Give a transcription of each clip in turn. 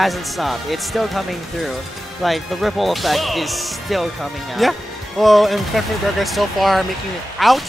hasn't stopped. It's still coming through. Like, the ripple effect is still coming out. Yeah. Well, and Burger so far making it out.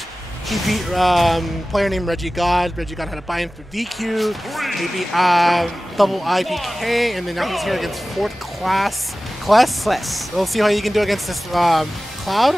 He beat um, player named Reggie God. Reggie God had to buy him through DQ. He beat uh, double IPK, and then now he's here against fourth class Cless. Cless. We'll see how he can do against this um, Cloud.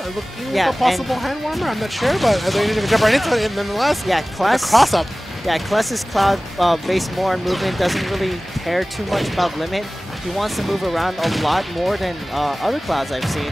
Yeah, a possible hand warmer. I'm not sure, but they're going to jump right into it. Nonetheless, Yeah, Cless. cross up. Yeah, Cless's cloud uh, based more on movement, doesn't really care too much about limit. He wants to move around a lot more than uh, other clouds I've seen.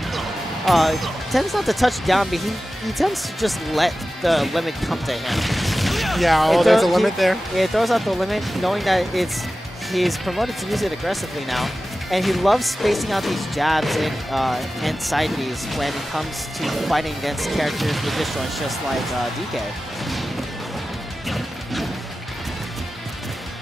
Uh, tends not to touch down, but he, he tends to just let the limit come to him. Yeah, oh, there's a limit he- there. Yeah, it throws out the limit, knowing that it's he's promoted to use it aggressively now, and he loves spacing out these jabs and uh, and side Bs when it comes to fighting against characters with disjoints, just like uh, DK.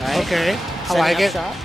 Alright, Okay, I setting like it. shop.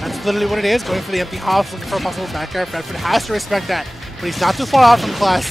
That's literally what it is. Going for the empty house, looking for a possible back air. Bedford has to respect that, but he's not too far out from Cless.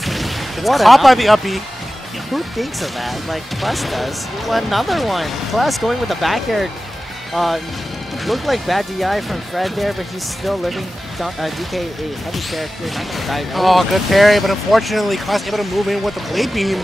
It's What caught by the uppy. Who thinks of that? Like Cless does. Another one. Cless going with the back air. Uh, looked like bad DI from Fred there, but he's still living. Uh, DK a heavy character. Not gonna die. Oh, good parry, but unfortunately, Cless able to move in with the blade beam.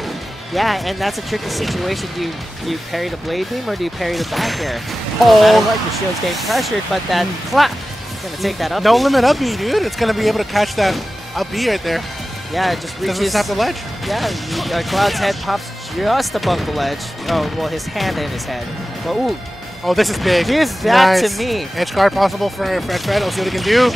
Yeah, and that's a tricky situation. Do you, do you parry the blade beam or do you parry the back air? No Oh. matter what, your shield's getting pressured, but that clap is gonna take that up. No limit up B, dude. It's gonna be able to catch that up B right there. Yeah, it just Doesn't reaches. tap the ledge. Yeah, you- uh, Cloud's head pops just above the ledge. Oh, well, his hand and his head. But ooh, Oh, this is big. Give that nice. to me. Edge guard possible for Fred Fred. I'll see what he can do.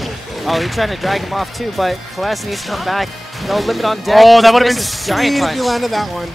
Oh, he's trying to drag him off too, but Cless needs to come back. No limit on deck. Oh, that would have been sweet giant if he landed that one.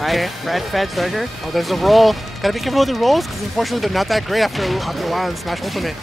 Right, Okay. Fed Burger. Oh, there's a roll. Gotta be careful with the rolls because unfortunately they're not that great after after a while in Smash Ultimate.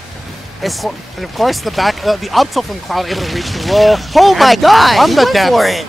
It's, And of course, the back, uh, the up tilt from Cloud able to reach the roll. oh my god, he the went for it.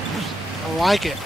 I like it.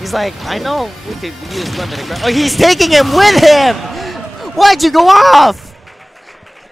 He's like, I know we could use limit aggression. Oh, he's taking him with him. Why'd you go off?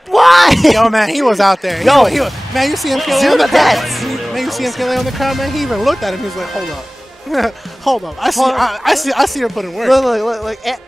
Why? Yo, man, he was out there. Yo. He, was- man, you see him killing on the crowd. Man, you see him killing on the crowd, man. He even looked at him. He was like, hold up, hold up. I see, I, I see, I see her putting work. look, look, look, look. Eh.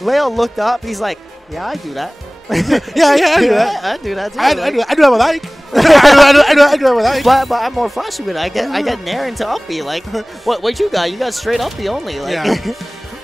Leo looked up. He's like, yeah, I do that. Yeah, yeah, I do that. I do that too. I, I, do, I do that with Ike. I, do, I, do, I, do, I do that with Ike. But, but I'm more flashy with it. I get I get Nair into uppy. Like, what what you got? You got straight uppy only. Like, Yeah.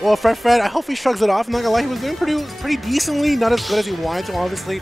Well, Fred Fred, I hope he shrugs it off. I'm not gonna lie, he was doing pretty pretty decently, not as good as he wanted to, obviously.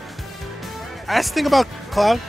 I just think about Cloud.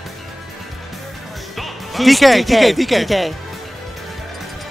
He's DK, DK, DK. DK.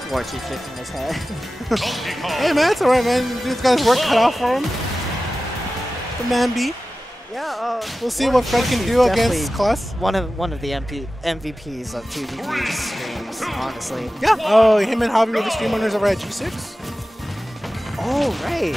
Warchi shaking his head. Hey man, it's alright man. Dude's got his work cut off for him. The man B. yeah, uh, We'll see what Fred can do against Cless. one of one of the MP, MVPs of 2GG streams, honestly. Yeah. Oh, him and Hobby were the stream owners over at G6. Oh right.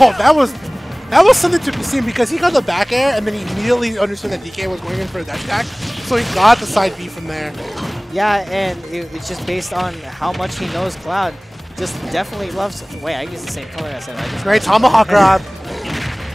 Oh, that was that was something to be seen because he got the back air and then he immediately understood that DK was going in for a dash attack. So he got the side B from there. Yeah, and it, it's just based on how much he knows Cloud. Just definitely loves. Wait, I use the same color as him. I just Great tomahawk grab.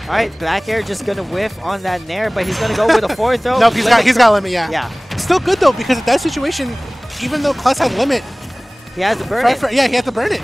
All right, Black air just gonna whiff on that nair, but he's gonna go with a forward throw. Nope, he's got Limit- he's got limit, yeah. Yeah, Still good though because in that situation, even though Cless had limit, he has to burn Fred it. Fred, yeah, he has to burn it.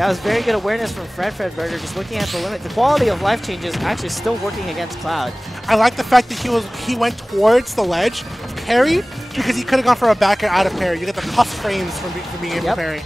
That was very good awareness from FredfredBurger, just looking at the limit. The quality of life changes actually still working against Cloud. I like the fact that he was he went towards the ledge, parry, because he could have gone for a back air out of parry. You get the cuff frames from, from being able Yep. to parry.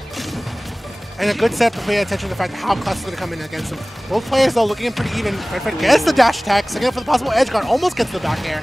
And a good set to pay attention to the fact how is going to come in against him. Both players though looking pretty even. Fred Fred gets the dash attack, second for the possible edge guard, almost gets the back air.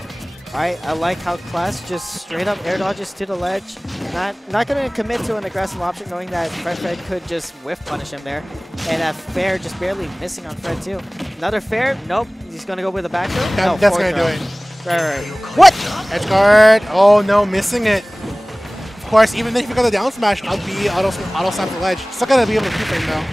All right, I like how Cless just straight up air dodges to the ledge. Not not going to commit to an aggressive option, knowing that Fred Fred could just whiff punish him there. And that fair just barely missing on Fred too. Another fair? Nope. He's going to go with a back throw? That- no, that's forward going to do throw. it. Right, right, right. What? Edge guard. Oh no, missing it. Of course, even if you got the down smash, I'll be auto auto slap the ledge. Still gotta be able to keep him though.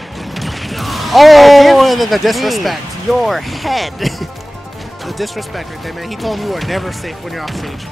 Oh, and then the disrespect. Your head. The disrespect right there, man. He told him you are never safe when you're off stage.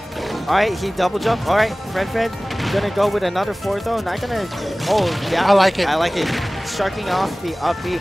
All right, he double jump. All right, Fred Fred gonna go with another four throw. Not gonna. Oh yeah, I like it. I like it. Sharking off the up B,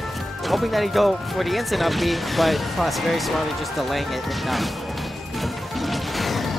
hoping that he go for the instant up B, but Cless very smartly just delaying it enough.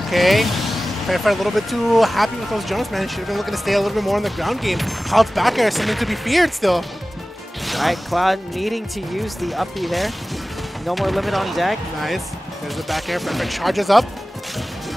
Okay. Fred Fred a little bit too happy with those jumps, man. Should have been looking to stay a little bit more in the ground game. Cloud's back air is something to be feared still. All right, Cloud needing to use the up B there. No more limit on deck. Nice. There's the back air. Fred charges up.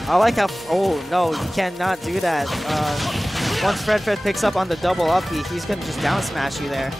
I like how. Oh no, you cannot do that. Uh, once Fred Fred picks up on the double uppy, he's gonna just down smash you there.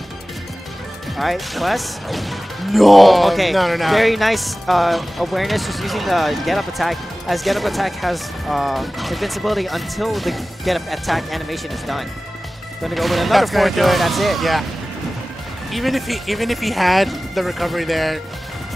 All right, Wes. No. Okay. No, no, no. Very nice uh, awareness, just using the get up attack. As get up attack has uh, invincibility until the get up attack animation is done. Gonna go with another forward throw. it. That's it. Yeah. Even if he even if he had the recovery there,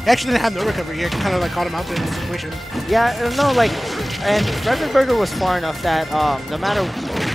he actually didn't have no recovery here. Kind of like caught him out there in this situation. Yeah, I don't know, like, and Burger was far enough that um, no matter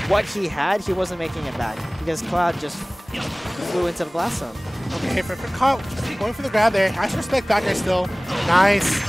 what he had, he wasn't making it back because Cloud just flew into the blast zone. Okay, for, for caught going for the grab there. Nice respect that there still. Nice.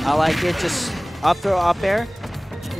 I like it. Just up throw, up air.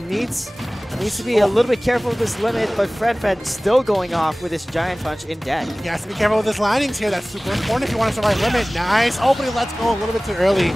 Needs needs to be a little bit careful with this limit, but Fred Fred still going off with his giant punch in deck. He has to be careful with his landings here. That's super important if you want to survive limit. Nice. Oh, but he lets go a little bit too early.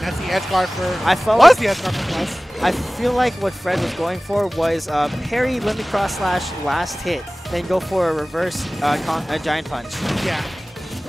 That's the edge guard for. I felt was like- the edge guard for Cless. I feel like what Fred was going for was uh, parry limit cross slash last hit, then go for a reverse uh, con a giant punch. Yeah.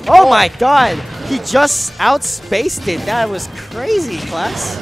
Oh my god! He just outspaced it. That was crazy, Cless.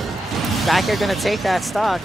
Back air gonna take that stock.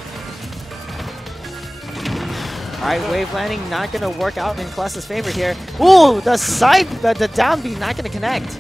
Alright, wave landing not gonna work out in Cless's favor here. Ooh, the side, the, the down B not gonna connect.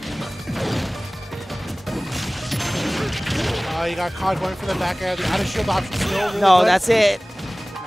Uh, you got caught going for the back air. The out of shield option still really No, good. that's it.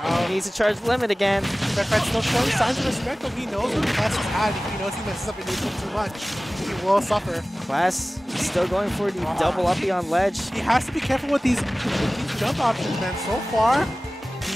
No. He needs to charge limit again. Fred Fred's still showing signs of respect, but he knows what Cless had. If he knows he messes up and neutral too much, he will suffer. Cless still going for the double uppy on ledge. He has to be careful with these, with these jump options, man. So far,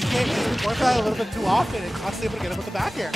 can't he's been going for that a little bit too often, and is able to get him with the back air.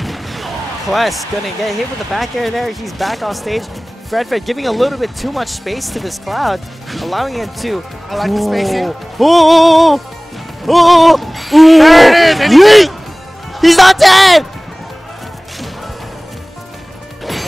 Quest gonna get hit with the back air there. He's back off stage. Fred Fred giving a little bit too much space to this cloud, allowing him to. I like the spacing. Ooh! Ooh! Ooh! There it is, Yeet! He's not dead!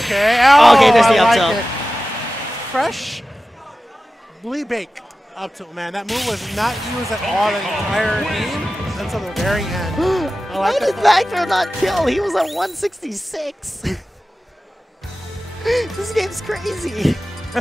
Okay, oh, Okay, there's the I up like tilt. it. Fresh, baked up tilt, man. That move was not used at all the entire game until the very end. I Why did that. Vector not kill? He was at 166. this game's crazy.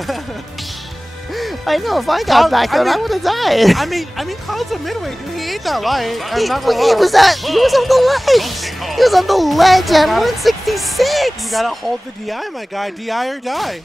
I know, if I got Cloud- back I there, I, would have died. I mean, I mean, Cloud's a midway, dude. He ain't that light. I'm He, not gonna he was at he was on the ledge. He was on the ledge at gotta- 166. You gotta hold the DI, my guy. DI or die.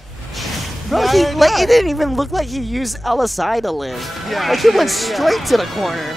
Bro, DI he or like die. it didn't even look like he used LSI to live. Yeah, like he went yeah. straight to the corner.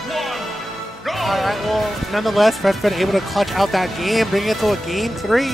All right. Well, nonetheless, Fred Fred able to clutch out that game, bringing it to a game three.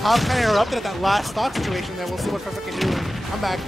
Cloud kind of erupted at that last stock situation there. We'll see what Fred Fred can do. Come back.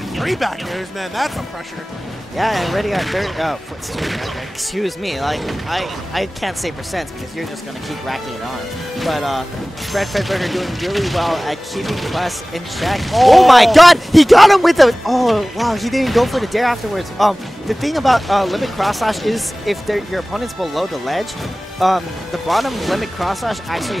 Three back airs, man. That's some pressure. Yeah, and ready on third. Oh, foot- excuse me. Like I, I can't say percents because you're just gonna keep racking it on. But uh, FredfredBurger doing really well at keeping Cless in check. Oh. Oh. my God, he got him with a. Oh wow, he didn't go for the dair afterwards. Um, the thing about uh, limit cross slash is if your opponent's below the ledge, um, the bottom limit cross slash actually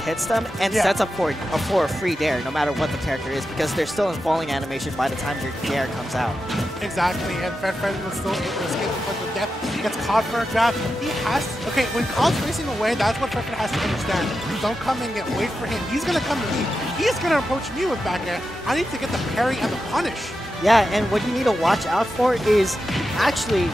hits them and Yeah. sets up for a, for a free dair, no matter what the character is, because they're still in falling animation by the time your dair comes out. Exactly, and Fred Fred was still able to escape the death. He gets caught for a grab. He has to, okay when Cloud's facing away. That's what Fred Fred has to understand. Don't come in and get wait for him. He's gonna come to me. He's gonna approach me with back air. I need to get the parry and the punish. Yeah, and what you need to watch out for is actually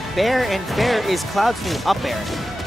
Bear and Fair is Cloud's new up air.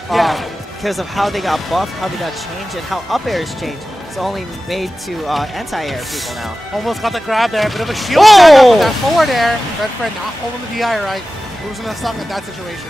Yeah. Because of how they got buffed, how they got changed, and how up air is changed. It's only made to uh, anti-air people now. Almost got the grab there. Bit of a shield Whoa! stack up with that forward air. Fred not holding the DI right. Losing the stock in that situation.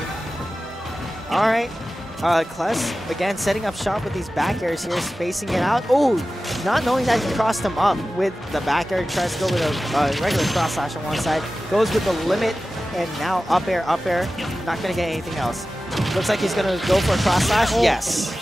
All right. Uh, Cless, again, setting up shop with these back airs here, spacing it out. Oh, not knowing that he crossed him up with the back air, tries to go with a uh, regular cross slash on one side, goes with the limit, and now up air, up air, not going to get anything else. Looks like he's going to go for a cross slash. Oh. Yes.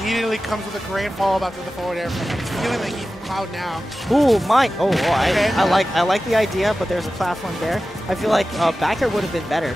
Immediately comes with a grand follow up after the forward air. He's feeling the heat from Cloud now. Ooh, my! Oh, oh I, Okay. I like I like the idea, but there's a platform there. I feel like uh, backer would have been better.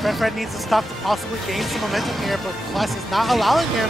Fred Fred needs to stop to possibly gain some momentum here, but Cless is not allowing him.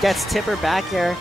Gets tipper back air,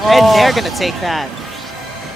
Oh. and they're gonna take that.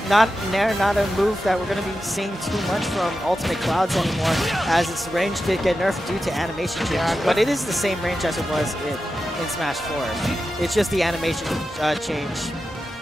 Not Nair, not a move that we're gonna be seeing too much from Ultimate Clouds anymore, as its range did get nerfed due to animation change. Yeah, but it is the same range as it was in, in Smash 4. It's just the animation uh, change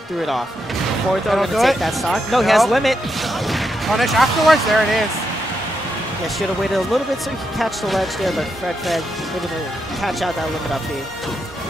threw it off. Forward throw gonna take it. that stock. No, he has limit. Punish afterwards. There it is. Yeah, should have waited a little bit so he could catch the ledge there, but Fred Fred able to catch out that limit up B.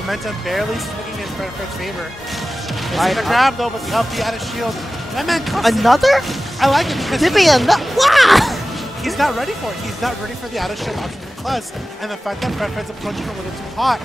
Momentum barely swinging in Fred Fred's favor. Missing Right, the grab though, but the up B out of shield. That man it. Another? I like it because Give me another. Wow! he's not ready for it. He's not ready for the out of shield option from. And the fact that Fred Fred's approaching a little too hot,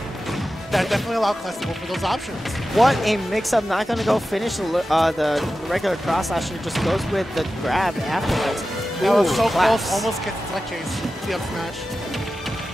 that definitely allowed Cless to go for those options. What a mix-up. Not going to go finish the, uh, the regular cross slash. Just goes with the grab afterwards. That was so claps. close, almost gets the tech chase. The up smash.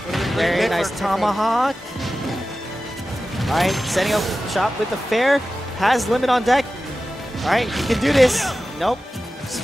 Would've been great Very nice for Fred Fred. tomahawk. All right, setting up shot with the fair. Has limit on deck. All right, you can do this. Nope.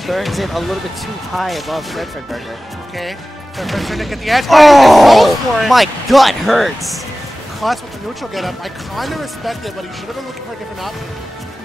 Burns it a little bit too high above Fred Fred Burger. Okay. Fred Fred's trying to get the edge. Oh, it. my gut hurts. Cless with the neutral get up. I kind of respect it, but he should have been looking for a different option.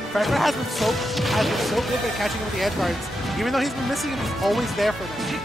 Fred Fred has been so has been so good at catching him with the edge guards. Even though he's been missing him, he's always there for them.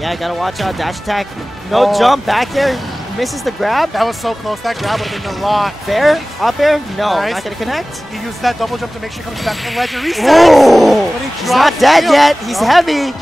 Yeah, I gotta watch out. Dash attack. No Oh. jump back there. Misses the grab. That was so close. That grab would have been a lot. Fair. Up air. No, Nice. not gonna connect. He used that double jump to make sure he comes back and ledger reset. Oh, But he he's not dead yet. He's No. heavy.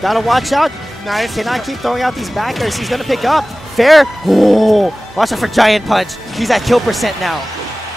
Gotta watch out. Nice. Cannot keep throwing out these backers. He's gonna pick up. Fair. Oh, watch out for giant punch. He's at kill percent now.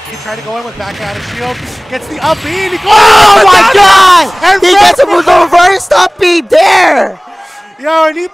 He tried to go in with back out of shield. Gets the up B. He Oh my god! And He gets him with the reverse up beat there! Yo, and he